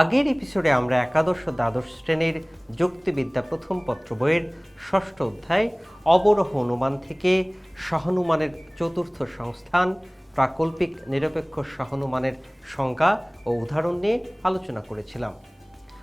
আগের এপিসোডে আমরা একাদশ দ্বাদশ শ্রেণির যুক্তিবিদ্যা প্রথম পত্র বইয়ের ষষ্ঠ অধ্যায় অবরোহ অনুমান থেকে সহানুমানের চতুর্থ সংস্থান, প্রাকল্পিক নিরপেক্ষ সহানুমানের সংজ্ঞা ও উদাহরণ নিয়ে আলোচনা করেছিলাম।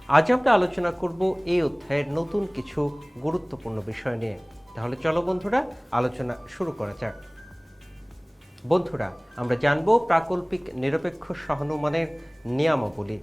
আজ আমরা আলোচনা করব এই অধ্যায়ের নতুন কিছু গুরুত্বপূর্ণ বিষয় নিয়ে। তাহলে চলো বন্ধুরা, আলোচনা শুরু করা যাক। বন্ধুরা, আমরা জানব প্রাকল্পিক নিরপেক্ষ সহানুমানের নিয়মাবলী।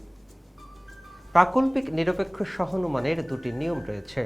প্রাকল্পিক নিরপেক্ষ সহানুমানের দুটি নিয়ম রয়েছে।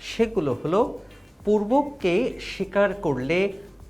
সেগুলো হলো, পূর্বককে স্বীকার করলে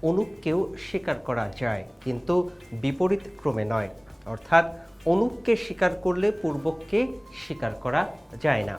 অনুপকেও স্বীকার করা যায়, কিন্তু বিপরীত ক্রমে নয়। অর্থাৎ অনুপকে স্বীকার করলে পূর্বককে স্বীকার করা যায় না।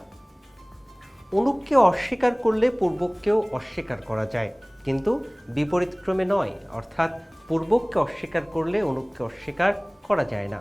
অনুপকে অস্বীকার করলে পূর্বককেও অস্বীকার করা যায়, কিন্তু বিপরীত ক্রমে নয়। অর্থাৎ, পূর্বককে অস্বীকার করলে অনুপকে অস্বীকার করা যায় না।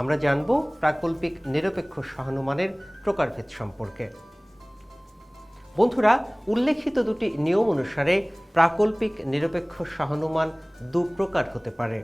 আমরা জানব প্রাকল্পিক নিরপেক্ষ সহানুমানের প্রকারভেদ সম্পর্কে। বন্ধুরা, উল্লেখিত দুটি নিয়ম অনুসারে প্রাকল্পিক নিরপেক্ষ সহানুমান দু প্রকার হতে পারে,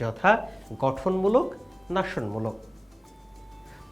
যথা গঠনমূলক, নাশনমূলক।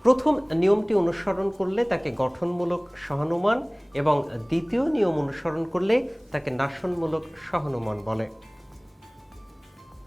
প্রথম নিয়মটি অনুসরণ করলে তাকে গঠনমূলক সহানুমান এবং দ্বিতীয় নিয়ম অনুসরণ করলে তাকে নাশনমূলক সহানুমান বলে।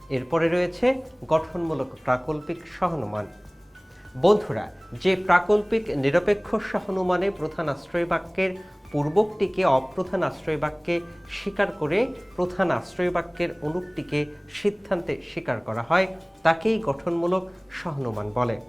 এরপরে রয়েছে গঠনমূলক প্রাকল্পিক সহানুমান। বন্ধুরা, যে প্রাকল্পিক নিরপেক্ষ সহানুমানে প্রধান আশ্রয় বাক্যের পূর্বকটিকে অপ্রধান আশ্রয় বাক্যে স্বীকার করে প্রধান আশ্রয় বাক্যের অনুপটিকে সিদ্ধান্তে স্বীকার করা হয়, তাকেই গঠনমূলক সহানুমান বলে।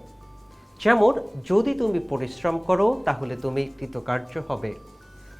যেমন, যদি তুমি পরিশ্রম করো, তাহলে তুমি কৃতকার্য হবে।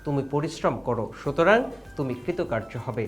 তুমি পরিশ্রম করো, সুতরাং তুমি কৃতকার্য হবে।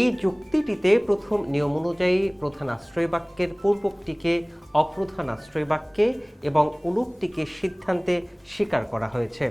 এই যুক্তিটিতে প্রথম নিয়ম অনুযায়ী প্রধান আশ্রয় বাক্যের পূর্বকটিকে অপ্রধান আশ্রয় বাক্যে এবং অনুপটিকে সিদ্ধান্তে স্বীকার করা হয়েছে।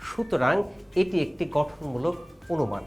সুতরাং এটি একটি গঠনমূলক অনুমান।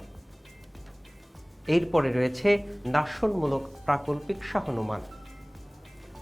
এরপরে রয়েছে নাশনমূলক প্রাকল্পিক সহানুমান।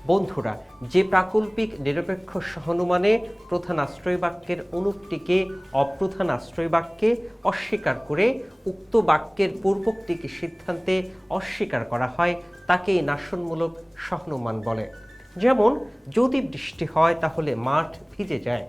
বন্ধুরা, যে প্রাকল্পিক নিরপেক্ষ সহানুমানে প্রধান আশ্রয় বাক্যের অনুপটিকে অপ্রধান আশ্রয় বাক্যে অস্বীকার করে উক্ত বাক্যের পূর্বোক্তিকে সিদ্ধান্তে অস্বীকার করা হয়, তাকেই নাশনমূলক সহানুমান বলে। যেমন, যদি বৃষ্টি হয় তাহলে মাঠ ভিজে যায়।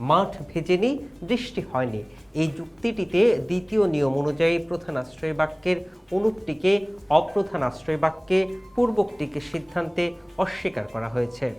মাঠ ভেজেনি, বৃষ্টি হয়নি। এই যুক্তিটিতে দ্বিতীয় নিয়ম অনুযায়ী প্রধান আশ্রয় বাক্যের অনুপটিকে অপ্রধান আশ্রয় বাক্যে পূর্বকটিকে সিদ্ধান্তে অস্বীকার করা হয়েছে।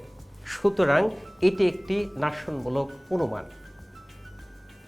সুতরাং এটি একটি নাশনমূলক অনুমান।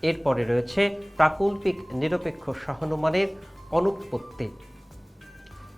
এরপরে রয়েছে প্রাকল্পিক নিরপেক্ষ সহানুমানের অনুৎপত্তি।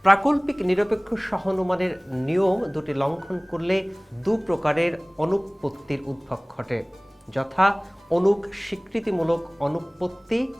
প্রাকল্পিক নিরপেক্ষ সহানুমানের নিয়ম দুটি লঙ্ঘন করলে দু প্রকারের অনুৎপত্তির উদ্ভব ঘটে। যথা অনুক স্বীকৃতিমূলক অনুৎপত্তি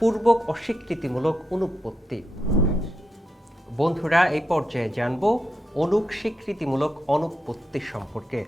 পূর্বক অস্বীকৃতিমূলক অনুৎপত্তি বন্ধুরা, এই পর্যায়ে জানব অনুক স্বীকৃতিমূলক অনুৎপত্তি সম্পর্কে।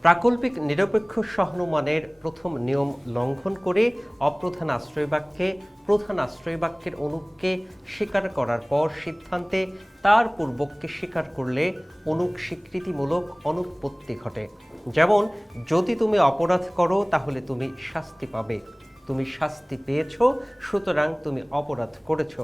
প্রাকল্পিক নিরপেক্ষ সহানুমানের প্রথম নিয়ম লঙ্ঘন করে অপ্রধান আশ্রয় বাক্যে প্রধান আশ্রয় বাক্যের অনুককে স্বীকার করার পর সিদ্ধান্তে তার পূর্বককে স্বীকার করলে অনুক স্বীকৃতিমূলক অনুৎপত্তি ঘটে। যেমন, যদি তুমি অপরাধ করো, তাহলে তুমি শাস্তি পাবে। তুমি শাস্তি পেয়েছ, সুতরাং তুমি অপরাধ করেছ।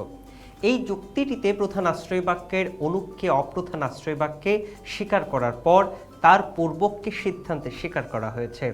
এই যুক্তিটিতে প্রধান আশ্রয় বাক্যের অনুককে অপ্রধান আশ্রয় বাক্যে স্বীকার করার পর, তার পূর্বককে সিদ্ধান্তে স্বীকার করা হয়েছে।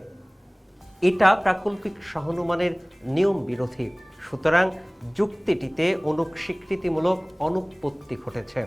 এটা প্রাকল্পিক সহানুমানের নিয়ম বিরোধী। সুতরাং যুক্তিটিতে অনুক স্বীকৃতিমূলক অনুপত্তি ঘটেছে।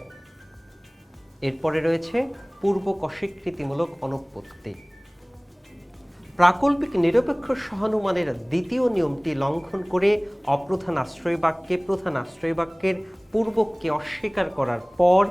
এরপরে রয়েছে পূর্বক অস্বীকৃতিমূলক অনুৎপত্তি। প্রাকল্পিক নিরপেক্ষ সহানুমানের দ্বিতীয় নিয়মটি লঙ্ঘন করে অপ্রধান আশ্রয় বাক্যে প্রধান আশ্রয় বাক্যের পূর্বককে অস্বীকার করার পর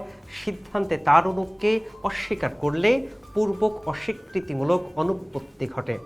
সিদ্ধান্তে তার অনুপকে অস্বীকার করলে পূর্বক অস্বীকৃতিমূলক অনুপত্তি ঘটে।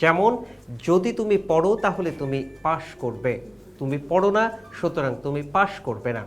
যেমন, যদি তুমি পড়ো তাহলে তুমি পাশ করবে। তুমি পড়ো না, সুতরাং তুমি পাশ করবে না।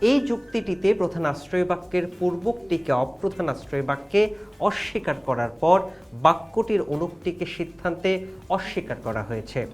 এই যুক্তিটিতে প্রধান আশ্রয় বাক্যের পূর্বকটিকে অপ্রধান আশ্রয় বাক্যে অস্বীকার করার পর বাক্যটির অনুক্তিকে সিদ্ধান্তে অস্বীকার করা হয়েছে।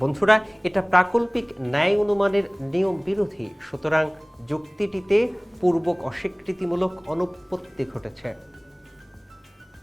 বন্ধুরা, এটা প্রাকল্পিক ন্যায় অনুমানের নিয়ম বিরোধী, সুতরাং যুক্তিটিতে পূর্বক অস্বীকৃতিমূলক অনুপত্তি ঘটেছে।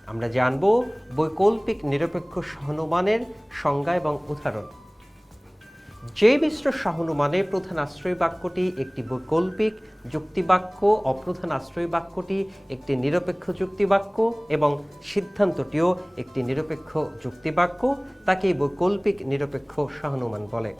আমরা জানব বৈকল্পিক নিরপেক্ষ সহানুমানের সংজ্ঞা এবং উদাহরণ। যে মিশ্র সহানুমানে প্রধান আশ্রয় বাক্যটি একটি বৈকল্পিক যুক্তিবাক্য, অপ্রধান আশ্রয় বাক্যটি একটি নিরপেক্ষ যুক্তিবাক্য এবং সিদ্ধান্তটিও একটি নিরপেক্ষ যুক্তিবাক্য, তাকে বৈকল্পিক নিরপেক্ষ সহানুমান বলে।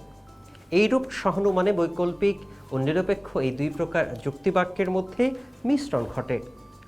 এইরূপ সহানুমানে বৈকল্পিক ও নিরপেক্ষ এই দুই প্রকার যুক্তিবাক্যের মধ্যে মিশ্রণ ঘটে।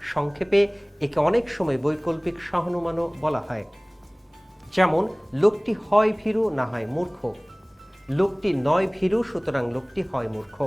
সংক্ষেপে, একে অনেক সময় বৈকল্পিক সহানুমানও বলা হয়। যেমন, লোকটি হয় ভীরু, না হয় মূর্খ। লোকটি নয় ভীরু, সুতরাং লোকটি হয় মূর্খ।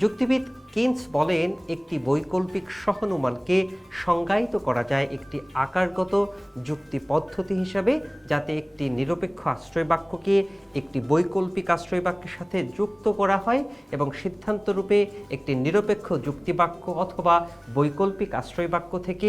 যুক্তিবিদ কিন্স বলেন, একটি বৈকল্পিক সহানুমানকে সংজ্ঞায়িত করা যায় একটি আকারগত যুক্তি পদ্ধতি হিসাবে, যাতে একটি নিরপেক্ষ আশ্রয় বাক্যকে একটি বৈকল্পিক আশ্রয় বাক্যের সাথে যুক্ত করা হয় এবং সিদ্ধান্তরূপে একটি নিরপেক্ষ যুক্তিবাক্য অথবা বৈকল্পিক আশ্রয় বাক্য থেকে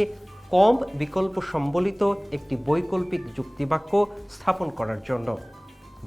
কম বিকল্প সম্বলিত একটি বৈকল্পিক যুক্তিবাক্য স্থাপন করার জন্য।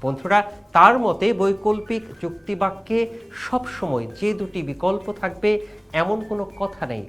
বন্ধুরা, তার মতে বৈকল্পিক যুক্তিবাক্যে সবসময় যে দুটি বিকল্প থাকবে, এমন কোনো কথা নেই।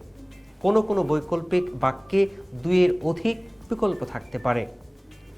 কোনো কোনো বৈকল্পিক বাক্যে দুইয়ের অধিক বিকল্প থাকতে পারে।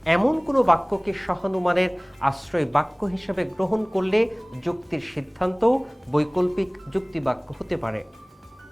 এমন কোনো বাক্যকে সহানুমানের আশ্রয় বাক্য হিসেবে গ্রহণ করলে যুক্তির সিদ্ধান্ত বৈকল্পিক যুক্তিবাক্য হতে পারে।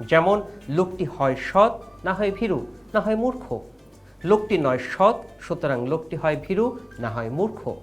যেমন, লোকটি হয় সৎ, না হয় ভীরু, না হয় মূর্খ। লোকটি নয় সৎ, সুতরাং লোকটি হয় ভীরু, না হয় মূর্খ।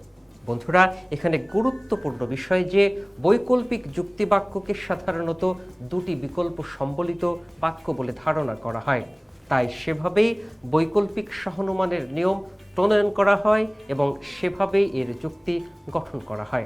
বন্ধুরা, এখানে গুরুত্বপূর্ণ বিষয় যে বৈকল্পিক যুক্তিবাক্যকে সাধারণত দুটি বিকল্প সম্বলিত বাক্য বলে ধারণা করা হয়। তাই সেভাবেই বৈকল্পিক সহানুমানের নিয়ম প্রণয়ন করা হয় এবং সেভাবেই এর যুক্তি গঠন করা হয়।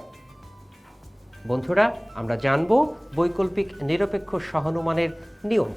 বন্ধুরা, আমরা জানব বৈকল্পিক নিরপেক্ষ সহানুমানের নিয়ম।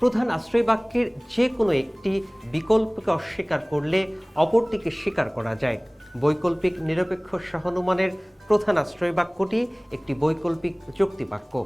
প্রধান আশ্রয় বাক্যের যে কোনো একটি বিকল্পকে অস্বীকার করলে অপরটিকে স্বীকার করা যায়। বৈকল্পিক নিরপেক্ষ সহানুমানের প্রধান আশ্রয় বাক্যটি একটি বৈকল্পিক যুক্তিবাক্য।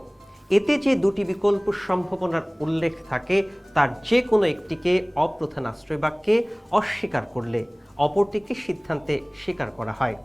এতে যে দুটি বিকল্প সম্ভাবনার উল্লেখ থাকে, তার যে কোনো একটিকে অপ্রধান আশ্রয় বাক্যে অস্বীকার করলে অপরটিকে সিদ্ধান্তে স্বীকার করা হয়।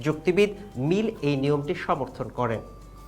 যুক্তিবিদ মিল এই নিয়মটি সমর্থন করেন।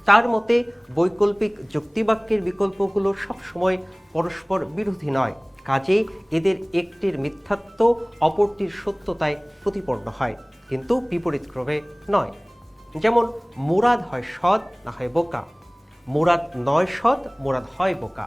তার মতে, বৈকল্পিক যুক্তিবাক্যের বিকল্পগুলো সবসময় পরস্পর বিরোধী নয়। কাজে এদের একটির মিথ্যাত্ব, অপরটির সত্যতায় প্রতিপন্ন হয়, কিন্তু বিপরীত ক্রমে নয়। যেমন, মুরাদ হয় সৎ, না হয় বোকা। মুরাদ নয় সৎ, মুরাদ হয় বোকা।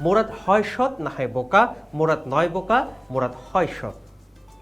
মোরাদ হয় সৎ, না হয় বোকা। মোরাদ নয় বোকা, মোরাদ হয় সৎ।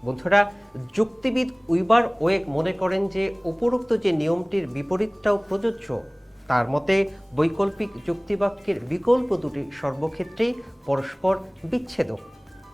বন্ধুরা, যুক্তিবিদ উইবার ওয়েক মনে করেন যে, উপরোক্ত যে নিয়মটির বিপরীতটাও প্রযোজ্য তার মতে, বৈকল্পিক যুক্তিবাক্যের বিকল্প দুটি সর্বক্ষেত্রেই পরস্পর বিচ্ছেদক।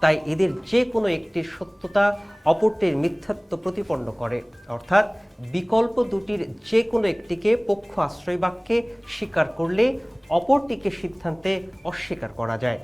তাই এদের যে কোনো একটির সত্যতা অপরটির মিথ্যাত্ব প্রতিপন্ন করে। অর্থাৎ, বিকল্প দুটির যে কোনো একটিকে পক্ষ আশ্রয় বাক্যে স্বীকার করলে অপরটিকে সিদ্ধান্তে অস্বীকার করা যায়।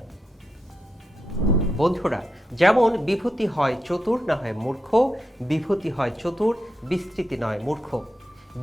বন্ধুরা, যেমন বিভূতি হয় চতুর না হয় মূর্খ, বিভূতি হয় চতুর, বিস্তৃতি নয় মূর্খ।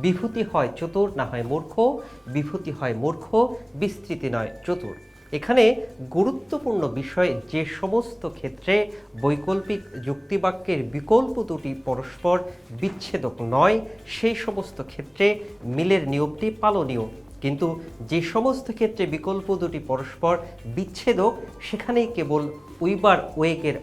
বিভূতি হয় চতুর, না হয় মূর্খ। বিভূতি হয় মূর্খ, বিস্তৃতি নয় চতুর। এখানে গুরুত্বপূর্ণ বিষয় যে সমস্ত ক্ষেত্রে বৈকল্পিক যুক্তিবাক্যের বিকল্প দুটি পরস্পর বিচ্ছেদক নয়, সেই সমস্ত ক্ষেত্রে মিলের নিয়মটি পালনীয়। কিন্তু যে সমস্ত ক্ষেত্রে বিকল্প দুটি পরস্পর বিচ্ছেদক, সেখানেই কেবল উইবার ওয়েকের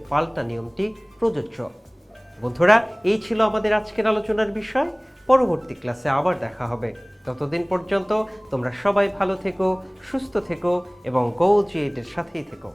পাল্টা নিয়মটি প্রযোজ্য। বন্ধুরা, এই ছিল আমাদের আজকের আলোচনার বিষয়। পরবর্তী ক্লাসে আবার দেখা হবে। ততদিন পর্যন্ত তোমরা সবাই ভালো থেকো, সুস্থ থেকো এবং গো জিএটের সাথেই থেকো।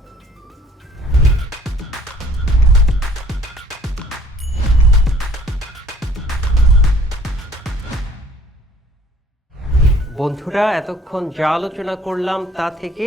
বন্ধুরা, এতক্ষণ যা আলোচনা করলাম তা থেকে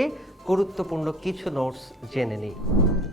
গুরুত্বপূর্ণ কিছু নোটস জেনে নিই।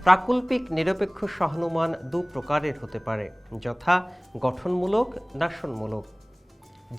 প্রাকল্পিক নিরপেক্ষ সহানুমান দু প্রকারের হতে পারে, যথা গঠনমূলক, নাশনমূলক।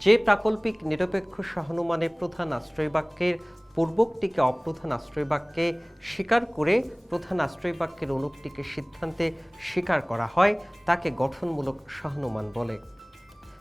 যে প্রাকল্পিক নিরপেক্ষ সহানুমানে প্রধান আশ্রয় বাক্যের পূর্বকটিকে অপ্রধান আশ্রয় বাক্যে স্বীকার করে প্রধান আশ্রয় বাক্যের অনুপটিকে সিদ্ধান্তে স্বীকার করা হয়, তাকে গঠনমূলক সহানুমান বলে।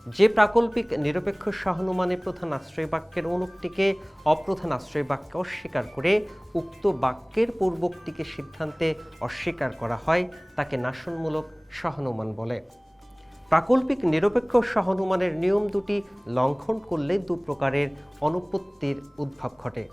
যে প্রাকল্পিক নিরপেক্ষ সহানুমানে প্রধান আশ্রয় বাক্যের অনুক্তিকে অপ্রধান আশ্রয় বাক্য অস্বীকার করে উক্ত বাক্যের পূর্বোক্তিকে সিদ্ধান্তে অস্বীকার করা হয়, তাকে নাশনমূলক সহানুমান বলে। প্রাকল্পিক নিরপেক্ষ সহানুমানের নিয়ম দুটি লঙ্ঘন করলে দু প্রকারের অনুপত্তির উদ্ভব ঘটে।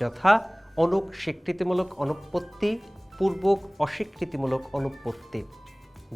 যথা অনুক স্বীকৃতিমূলক অনুপত্তি, পূর্বক অস্বীকৃতিমূলক অনুপত্তি।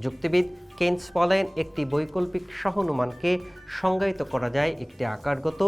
যুক্তিবিদ কেন্স বলেন একটি বৈকল্পিক সহানুমানকে সংজ্ঞায়িত করা যায় একটি আকারগত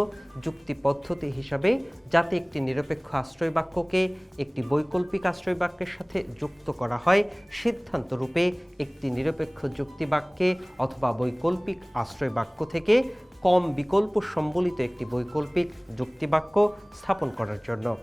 যুক্তি পদ্ধতি হিসাবে যাতে একটি নিরপেক্ষ আশ্রয় বাক্যকে একটি বৈকল্পিক আশ্রয় বাক্যের সাথে যুক্ত করা হয় সিদ্ধান্ত রূপে একটি নিরপেক্ষ যুক্তি বাক্যে অথবা বৈকল্পিক আশ্রয় বাক্য থেকে কম বিকল্প সম্বলিত একটি বৈকল্পিক যুক্তিবাক্য স্থাপন করার জন্য।